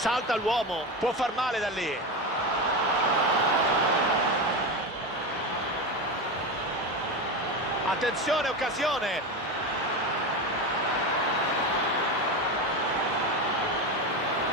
salta l'uomo può far male da lì. Attenzione occasione.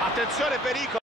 Attenzione pericolo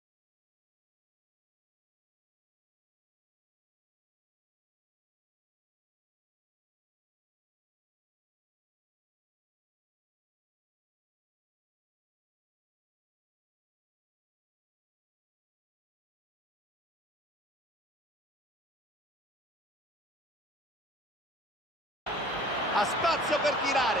ha spazio per tirare.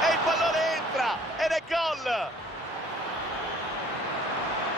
E il pallone entra ed è gol.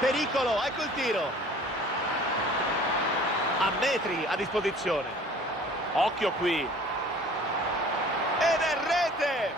Pericolo ecco il tiro. A metri a disposizione. Occhio qui. Ed è rete.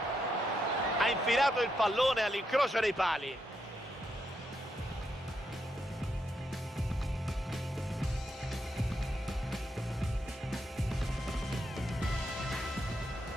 Ha infilato il pallone all'incrocio dei pali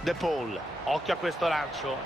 De Paul, occhio a questo lancio.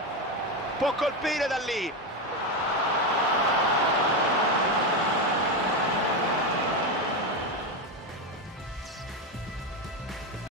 Può colpire da lì,